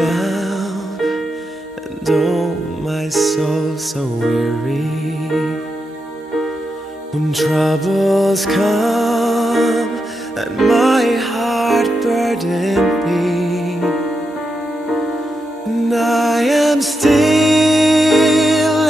and oh, my soul so weary. When troubles come and my heart burden be, and I am still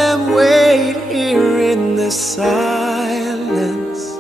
and wait here in the silence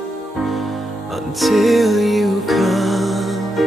until you come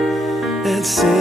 and sit